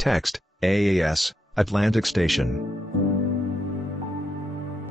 Text, AAS, Atlantic Station.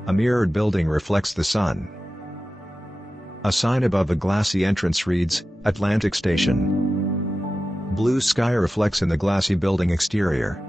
A mirrored building reflects the sun. A sign above a glassy entrance reads, Atlantic Station. Blue sky reflects in the glassy building exterior.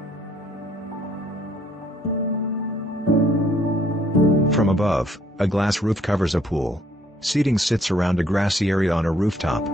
From above, a glass roof covers a pool. Seating sits around a grassy area on a rooftop.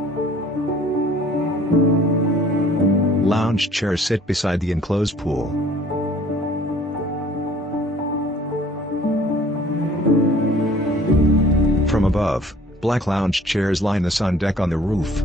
Lounge chairs sit beside the enclosed pool. From above, black lounge chairs line the sun deck on the roof.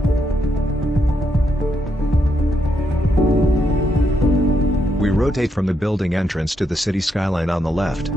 We rotate from the building entrance to the city skyline on the left.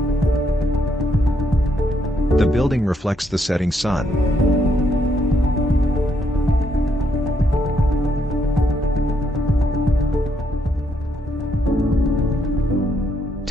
The building reflects the setting sun.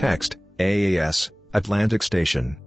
Text, AAS, Atlantic Station.